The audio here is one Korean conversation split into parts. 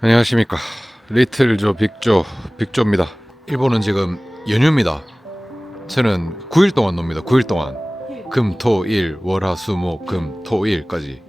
안녕하십니까. 리틀조 빅조 빅조입니다. 일본은 지금 연휴입니다. 저는 9일 동안 놉니다. 9일 동안. 금 토 일 월 화 수 목 금 토 일까지.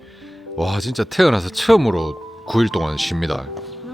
와 진짜 태어나서 처음으로 9일 동안 쉽니다.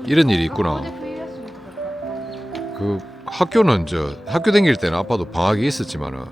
이런 일이 있구나. 그 학교는 저 학교 다닐 때는 아빠도 방학이 있었지만은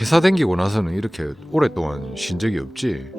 회사 다니고 나서는 이렇게 오랫동안 쉰 적이 없지.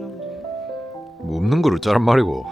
뭐 없는 거를 짜란 말이고.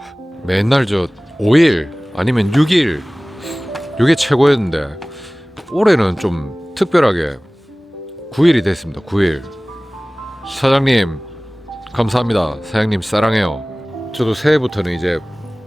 맨날 저 5일 아니면 6일. 요게 최고였는데 올해는 좀 특별하게 9일이 됐습니다. 9일. 사장님 감사합니다. 사장님 사랑해요. 저도 새해부터는 이제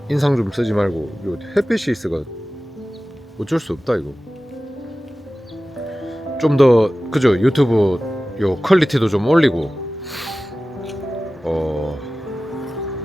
인상 좀 쓰지 말고 요 햇빛이 있어가 어쩔 수 없다 이거. 좀 더 그죠? 유튜브 요 퀄리티도 좀 올리고 어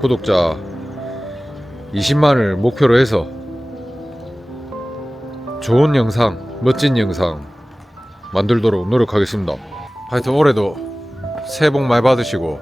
구독자 20만을 목표로 해서 좋은 영상, 멋진 영상 만들도록 노력하겠습니다. 하여튼 올해도 새해 복 많이 받으시고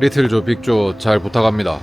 리틀조 빅조 잘 부탁합니다.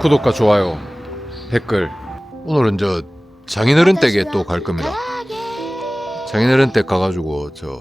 구독과 좋아요, 댓글. 오늘은 저 장인어른 댁에 또 갈 겁니다. 장인어른 댁 가가지고 저,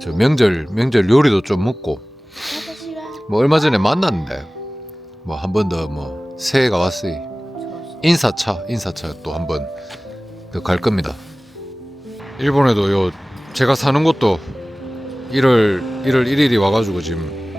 저 명절 명절 요리도 좀 먹고 뭐 얼마 전에 만났는데 뭐 한 번 더 뭐 새해가 왔으니 인사차 인사차 또 한번더갈 겁니다. 일본에도 요 제가 사는 곳도 1월 1월 1일이 와가지고 지금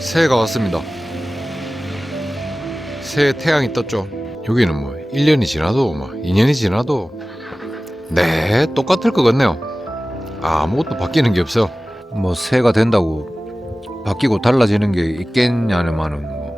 새해가 왔습니다. 새해 태양이 떴죠. 여기는 뭐 1년이 지나도 뭐 2년이 지나도 네 똑같을 것 같네요. 아무것도 바뀌는 게 없어요. 뭐 새해가 된다고 바뀌고 달라지는 게 있겠냐면은 뭐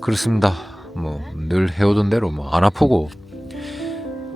그렇습니다. 뭐 늘 해오던 대로 뭐 안 아프고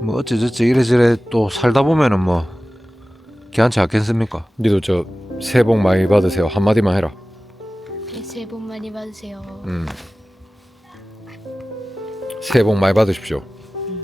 뭐 어째저째 이래저래 또 살다 보면은 뭐 괜찮지 않겠습니까? 니도 저 새해 복 많이 받으세요 한마디만 해라. 네, 새해 복 많이 받으세요. 음. 새해 복 많이 받으십시오.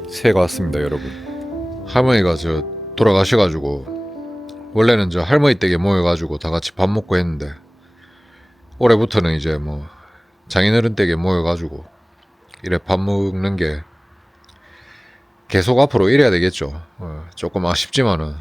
새해가 왔습니다, 여러분. 할머니가 저 돌아가셔가지고 원래는 저 할머니 댁에 모여가지고 다 같이 밥 먹고 했는데 올해부터는 이제 뭐 장인어른 댁에 모여가지고 이래 밥 먹는 게 계속 앞으로 이래야 되겠죠. 어, 조금 아쉽지만은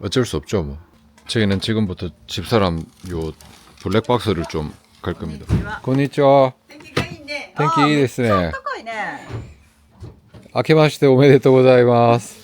어쩔 수 없죠 뭐. 저희는 지금부터 집사람 요 블랙박스를 좀 갈 겁니다. 고니쪼. 땡키 이데스네. 아케마시테 오메데토 고자이마스.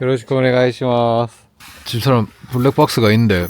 よろしくお願いします. 집사람 블랙박스가 있는데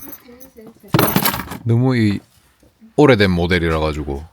너무 이 오래된 모델이라 가지고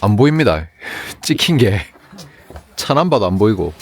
안 보입니다. 찍힌 게 차난 봐도 안 보이고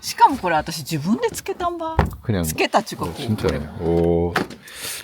しかもこれ私自分でつけたんば。 그냥 つけたちがこ 어, う。 진짜네. 오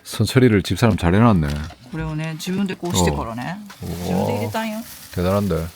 선처리를 집사람 잘 해놨네. これをね自分でこうしてからね。自分で入れたんよ。 대단한데.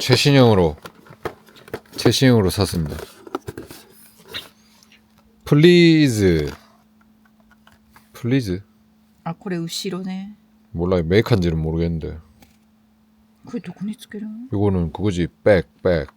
최신형으로 최신형으로 샀습니다. 플리즈 플리즈 あこれ後ろね。 몰라요 메이크한지는 모르겠는데 これどこにつけるの？ 이거는 그거지 백백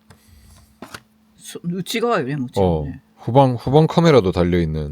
そ内側よねもちろ 어 んね。 후방 후방 카메라도 달려 있는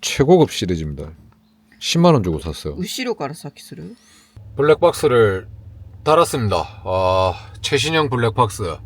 최고급 시리즈입니다. 10만 원 주고 샀어요. 後ろから先する？ 블랙박스를 달았습니다. 아, 최신형 블랙박스.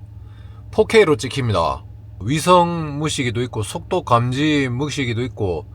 4K로 찍힙니다. 위성 무시기도 있고, 속도 감지 무시기도 있고,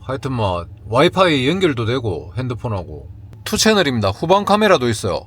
하여튼 뭐, 와이파이 연결도 되고, 핸드폰하고. 투 채널입니다. 후방 카메라도 있어요.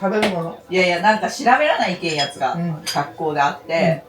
食べるものいやいや、なんか調べらないけんやつがうん。学校であって、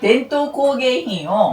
伝統工芸品を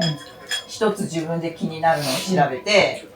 一つ自分で気になるのを調べて、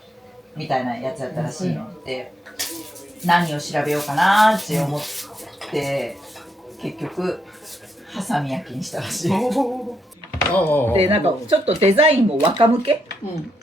みたいなやつやったらしいのって、何を調べようかなーって思って、結局、ハサミ焼きにしたらしい。で、なんかちょっとデザインも若向けうん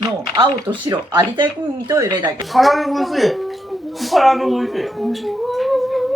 の青と白、有田焼き見といれだけど、唐揚げ美味しい唐揚げ美味しいい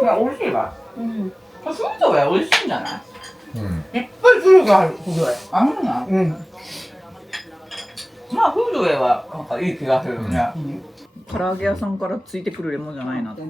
や美味しいわ。うん。フードは美味しいんじゃない？うん。いっぱい種類がある、フグは。あんなうん。まあフードウェイはなんかいい気がするね、唐揚げ屋さんからついてくるレモンじゃないなって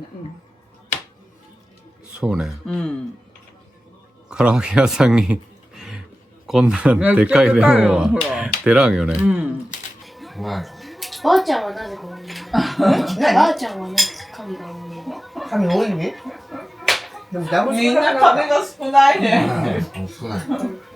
そうね。うん。唐揚げ屋さんにこんなでかいレモンはほら。出らんよね。うん。ばあちゃんはなぜか多いばあちゃんはなぜ？髪が多い髪多いね。でもダブルみんな髪が少ないね、少ない。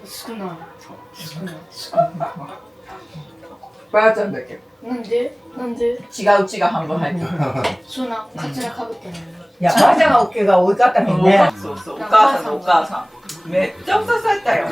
少ない。ばあちゃんだけ？なんで？なんで？違う血が半分入ってる。そんなカツラかぶってないいや、ばあちゃんがおが多かったもんね。そうそう。お母さんとお母さん。めっちゃ支えたよ、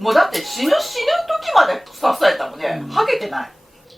もうだって死ぬ死ぬ時まで支えたもんね、ハゲてない。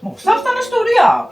もうふさふさの人おるやん。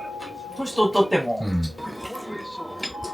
年取っとっても、うん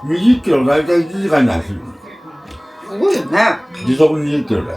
20kg 살짝 찌지가 났습니다. 그거 좋네. 지속은 20kg.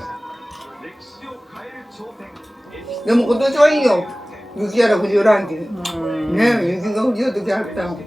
너무 것도 좋아요. 유기하라 그지 요란게. 음. 네, 유기가 그지 어떻게 할까?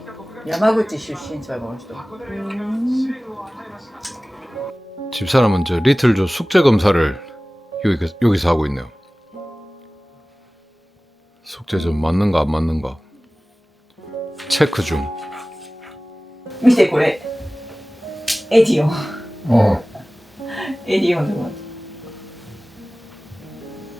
야마구치 출신 저거지도. 음. 집사람은 저 리틀조 숙제 검사를 여기, 여기서 하고 있네요. 숙제 좀 맞는가 안 맞는가 체크 중. 見てこれ。エディオン。うん。エディオンでも。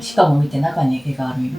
しかも見て中に毛があるよ。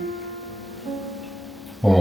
う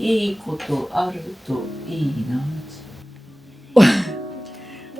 ん。いいことあるといいな。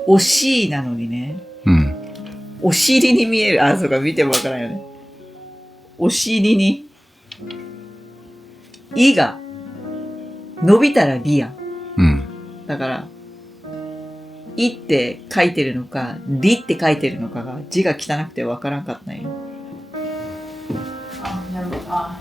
惜しいなのにね。うん。お尻に見える。あそうか見てもわからんよね。お尻に。いが伸びたらびやん。うん。だから、いって書いてるのか、りって書いてるのかが字が汚くてわからんかったんよ。あ、なるほ。あ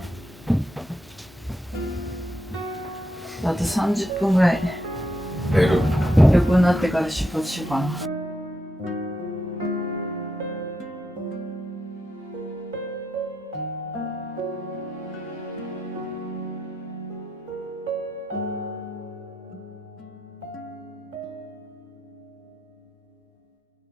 と30分ぐらい。寝る。横になってから出発しようかな。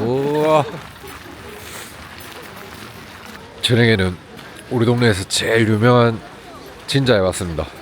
우와. 저녁에는 우리 동네에서 제일 유명한 진자에 왔습니다.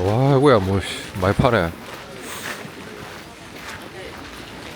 와, 이거야 뭐 씨, 많이 파네.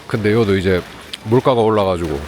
근데 이것도 이제 물가가 올라가지고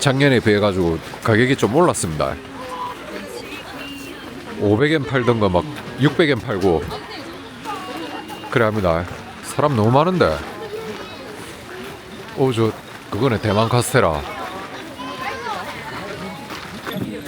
작년에 비해 가지고 가격이 좀 올랐습니다. 500엔 팔던 거 막 600엔 팔고 그래 합니다. 사람 너무 많은데. 오, 저 그거네 대만 카스테라.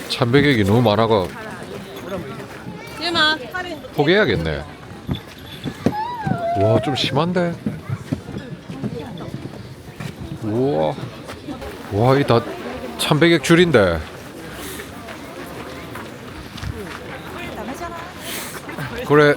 참배객이 너무 많아가 포기해야겠네. 와, 좀 심한데? 우와. 와, 이 다 참배객 줄인데. 그래,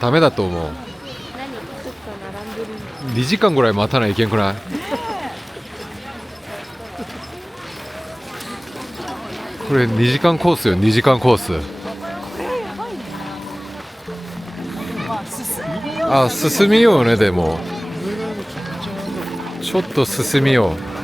다음에 다 또 뭐. 何ちょっと並んでるんだ2時間ぐらい待たないけんくないこれ2時間コースよ2時間コース あ進みようねでもちょっと進みよう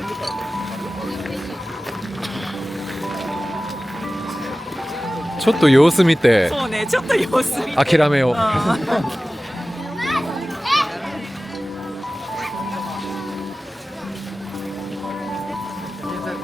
ちょっと様子見てそうねちょっと様子見諦めよう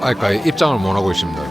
아까 입장을 못 하고 있습니다.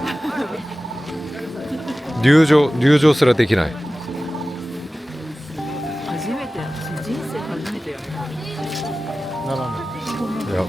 入場入場すらできない。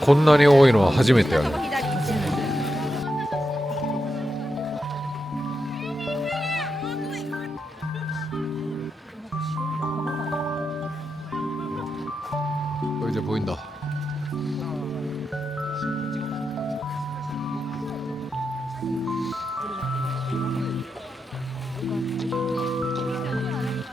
こんなに多いのは初めてやね。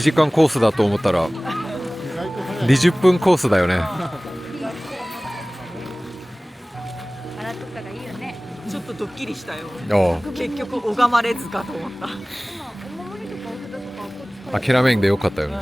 時間コースだと思ったら20分コースだよね。ちょっとドッキリしたよ。あ結局拝まれずかと思った。あ 諦めんでよかったよね。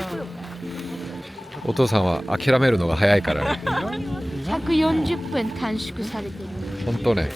お父さんは諦めるのが早いからね。140分短縮されてる。本当ね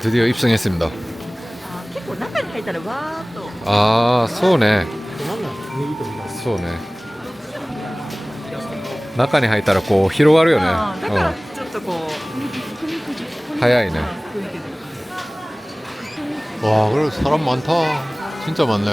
드디어입성했습니다 結構中に入ったらわーっと 아, そうねそうね中に入ったらこう広がるよねあーだからうんちょっとこ早いね와 그래도 사람 많다 진짜 많네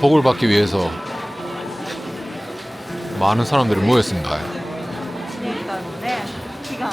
복을 받기 위해서 많은 사람들이 모였습니다 う年間のね祈願を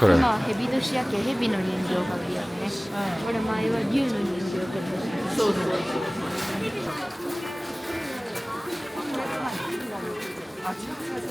그래 今はヘビ年やけヘビの人形が売りやねこれ前は竜の人形がそうそうそうあ違う違う違う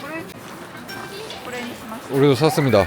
これこれこれにしまし 우리도 샀습니다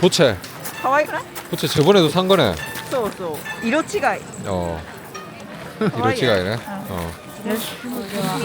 부채 た可愛くない 부채 저번에도 산 거네 そうそう色違い 어 可 이런 愛い 違いね 어 よしこれは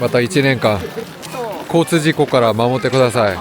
また1年間そう交通事故から守ってください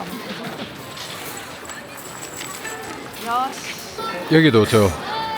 여기도 저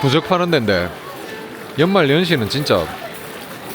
부적 파는 데인데 연말 연시는 진짜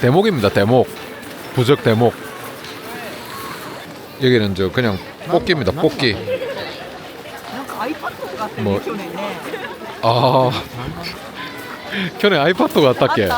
대목입니다 대목. 부적 대목. 여기는 저 그냥 뽑기입니다 뽑기. 뭐. 아. 켜네 아이팟도 같다께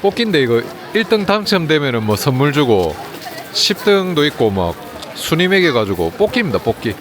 뽑기인데 이거 1등 당첨되면은 뭐 선물 주고 10등도 있고 막 순위 매겨가지고 뽑기입니다 뽑기.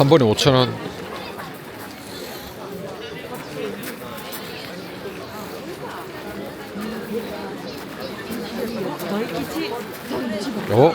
한 번에 5천 원. 어?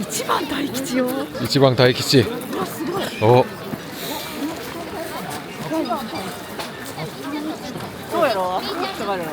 이치방 다이키지요. 이치방 다이키지. 어.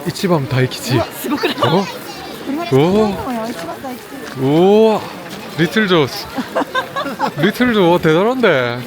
이치방 다이키지. 어? 오. 어? 리틀 조스. 리틀조 대단한데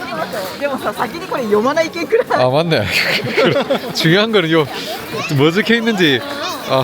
でもさ先にこれ読まないけんくらい 아 맞네 중요한 거는 요 뭐 적혀 있는지 아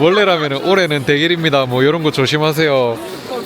원래라면 올해는 대길입니다 뭐 이런 거 조심하세요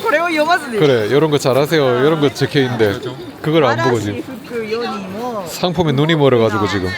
これを読まずに 그래 이런 거 잘하세요 이런 거 적혀 있는데 그걸 안 보고 嵐 지금 吹く世にも 상품에 눈이 멀어가지고 지금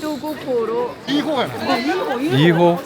人心 2호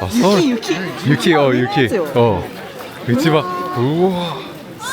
아 서울 雪 유키 어 유키 어 이치방 우와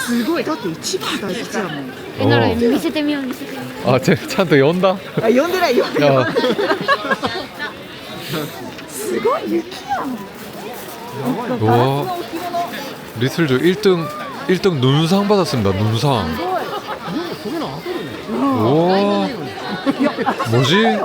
すごいだって一番大吉やもんえなら見せてみよう見せてみよう 아 쟤, 찬또 연다 あ読んでないよ 야 すごい雪やん 와 리틀조 1등 1등 눈상 받았습니다 눈상 우와 뭐지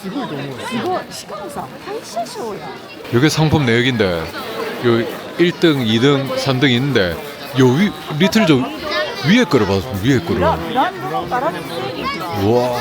すごいしかもさ大社賞や 이게 상품 내역인데 요 1등 2등 3등 있는데 요 위, 리틀 저 위에 거를 봐 위에 거를 우와.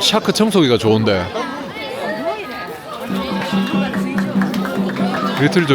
샤크 청소기가 좋은데. 리틀 저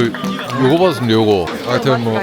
요거 봤습니다 요거. 하여튼 뭐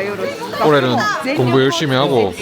올해는 공부 열심히 하고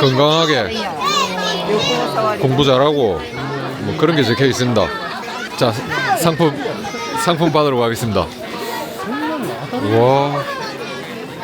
건강하게 공부 잘하고 뭐 그런 게 적혀 있습니다. 자 상품 상품 받으러 가겠습니다. わ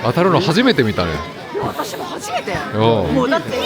当たるの初めて見たね。私も初めて。もうだって、う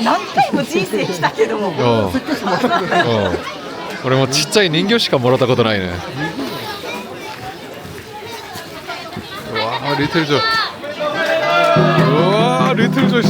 ん、何回も人生たけども。俺もちっちゃい人形しかもらったことないね。わあリトルジョイ。わあリトルジョ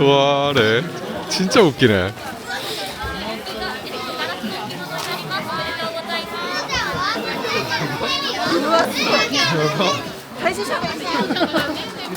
イ。わああれ？ちっちゃい大きいね。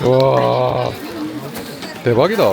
うわあ手羽けだ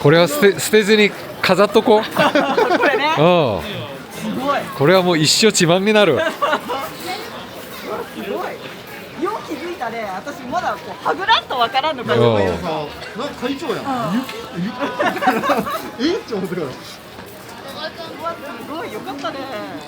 これは捨て捨てずに飾っとこうこれねうんすごいこれはもう一生自慢になるすごいよう気づいたね私まだこうはぐらんとわからんのかなんか会長やん雪雪えっっすごいよかったね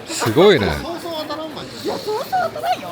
すごいねい。やそうそう当たらんよ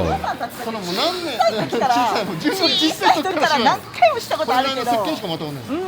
うん皆さんたちそのもう何年小さい時からさいもん十分小さいさい時か時から何回もしたこことれあるけど石鹸しかまたおんね。うん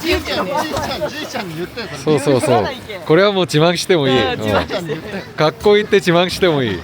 じいちゃんじいちゃんじいちゃんに言ったやつ。そうそうそうこれはもう自慢してもいい、うんじいうんちゃんに言ったやかっこいいって自慢してもいいうん。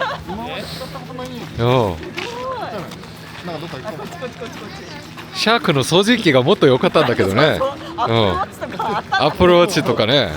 シャークの掃除機がもっと良かったんだけどねうアップルウォッチとかあったアプルウォッチとかね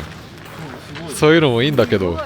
そういうのもいいんだけど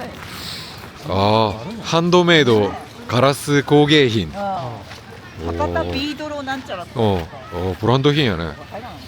ああハンドメイドガラス工芸品うん博多ビードロなんちゃらとか 어, 어 브랜드 힘이네. 入らん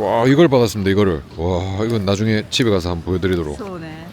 와 이걸 받았습니다 이거를. 와 이건 나중에 집에 가서 한번 보여드리도록. そうね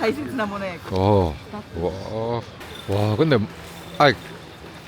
大切なものや 어, 와, 와 근데 아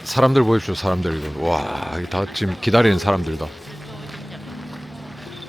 사람들 보십시오 사람들 이거. 와, 이다 지금 기다리는 사람들다.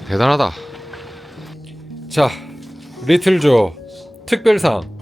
대단하다. 자, 리틀조 특별상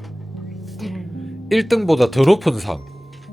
1등보다 더 높은 상.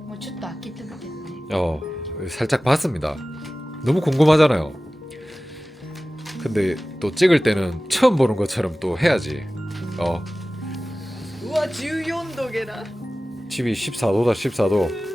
もうちょっと開けてみてね 어, 살짝 봤습니다. 너무 궁금하잖아요. 근데 또 찍을 때는 처음 보는 것처럼 또 해야지. 어, うわ14度ゲラ 집이 14도다 14도.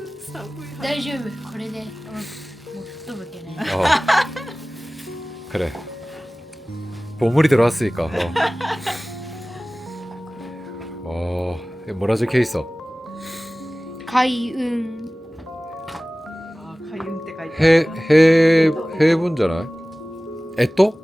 大丈夫これで、うん、もう吹っ飛ぶけね 어. 그래. 보물이 들어왔으니까. 어. 어 뭐라지 케이스? 가이응. 아, 가이응 때가 있다. 해해 해분잖아. 에또?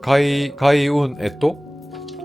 가이 가이운 에또?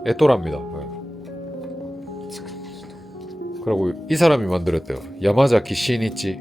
에또랍니다. 네. 그리고 이 사람이 만들었대요. 야마자키 신이치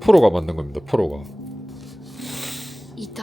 프로가 만든 겁니다. 프로가.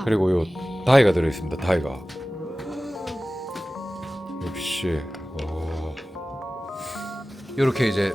그리고 요 다이가 들어있습니다. 다이가. 역시 어. 이렇게 이제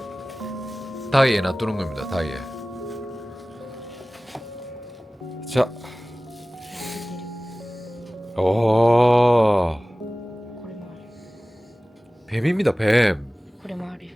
다이에 놔두는 겁니다. 다이에. 자. 어. これもある 뱀입니다. 뱀. これもあるよ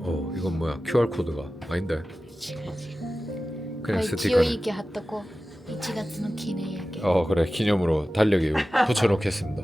어, 이건 뭐야? QR 코드가 아닌데. 違う違うこ 그냥 れ 스티커네. 清い池貼っとこう1月の記念やけ 어, 그래. 기념으로 달력에 붙여 놓겠습니다.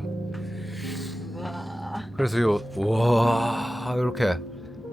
うわ 그래서 요 와, 이렇게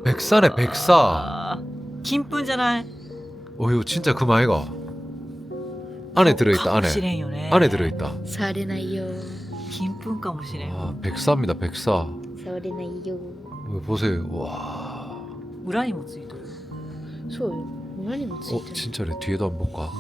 백사네, 백사. あ金粉じゃない 어, 이거 진짜 그 마이가. 안에 들어 있다. かも 안에. しれんよね 안에 들어 있다. 触れないよ金粉かもしれん 아, 백사입니다. 백사. 触れないよ 어, 보세요. 와. 裏にもついてるそうよ何もつい 어, てる 진짜래. 뒤에도 한번 볼까?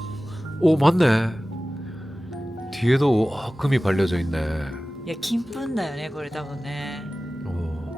오, 맞네. 뒤에도 와, 금이 발려져 있네. いや金粉だよねこれ多分ね 어.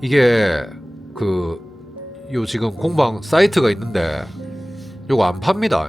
이게 그 요 지금 공방 사이트가 있는데 요거 안 팝니다.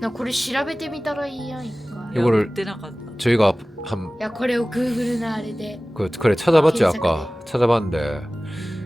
なこれ調べてみたらいいやん一回いや 이거를 売ってなかった 저희가 한 いやこれを Google のあれで 그 그래 찾아봤지検索아까 찾아봤는데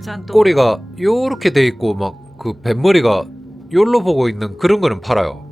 ちゃんと 꼬리가 요렇게 돼 있고 막 그 뱃머리가 요로 보고 있는 그런 거는 팔아요.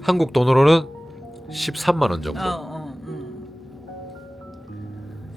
한국 돈으로는 13만 원 정도. うんうんうん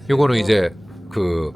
요거는 이제 그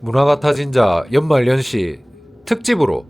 문화가타 진자 연말연시 특집으로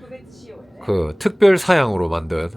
特別仕様やね 그 특별 사양으로 만든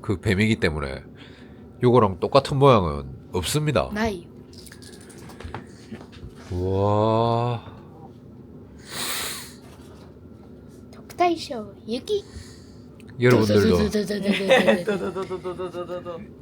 그 뱀이기 때문에 요거랑 똑같은 모양은 없습니다. ないよ 우와. 特大賞雪 여러분들도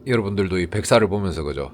여러분들도 이 백사를 보면서 그죠?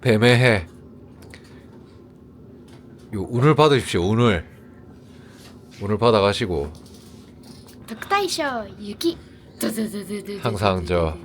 배매해. 요 운을 받으십시오. 운을 운을 받아가시고 덕다이셔 유기. 항상 저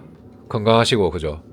건강하시고 그죠?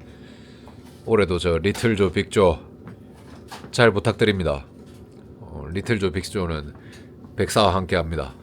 올해도 저 리틀조 빅조 잘 부탁드립니다. 어, 리틀조 빅조는 백사와 함께합니다.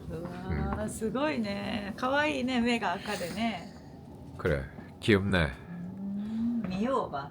うわーすごいね可愛いね目が赤でね 그래 귀엽네. うん見ようば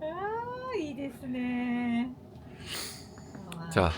あーいいですね 자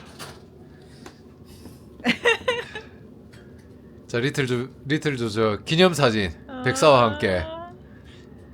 자 리틀조 리틀조 저 기념 사진 백사와 함께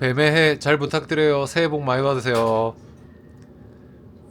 뱀의 해 잘 부탁드려요. 새해 복 많이 받으세요.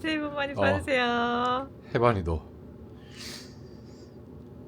새해 복 많이 어. 받으세요. 해반이 도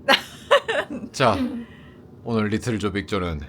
자, 오늘 리틀 조빅조는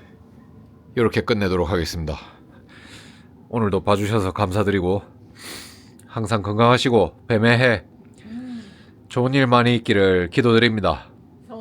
이렇게 끝내도록 하겠습니다. 오늘도 봐주셔서 감사드리고 항상 건강하시고 뱀의해 좋은 일 많이 있기를 기도드립니다.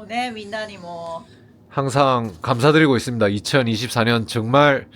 네, 민다니 뭐. 항상 감사드리고 있습니다. 2024년 정말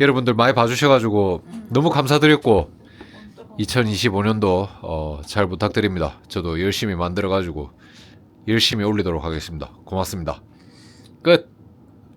여러분들 많이 봐주셔가지고 음. 너무 감사드렸고 2025년도 어, 잘 부탁드립니다. 저도 열심히 만들어가지고 열심히 올리도록 하겠습니다. 고맙습니다. 끝.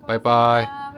바이바이. 아,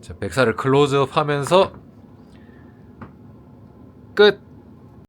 자, 백사를 클로즈업 하면서 끝.